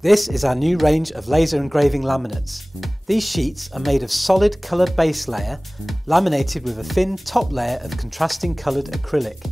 This is our new range of laser engraving laminates. These sheets are made of solid coloured base layer, laminated with a thin top layer of contrasting coloured acrylic.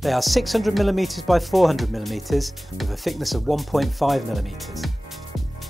They are 600mm by 400mm with a thickness of 1.5mm.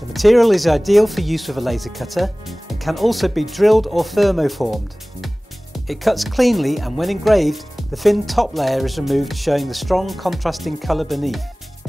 The material is ideal for use with a laser cutter and can also be drilled or thermoformed. It cuts cleanly and when engraved, the thin top layer is removed showing the strong contrasting colour beneath.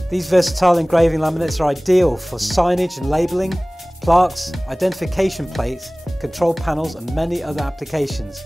These versatile engraving laminates are ideal for signage and labelling, plaques, identification plates, control panels and many other applications.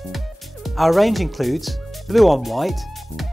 Our range includes blue on white,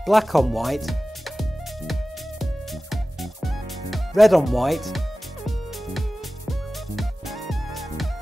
black on white, red on white,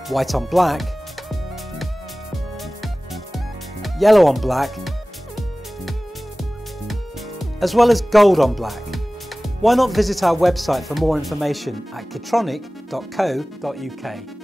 white on black, yellow on black, as well as gold on black. Why not visit our website for more information at kitronik.co.uk.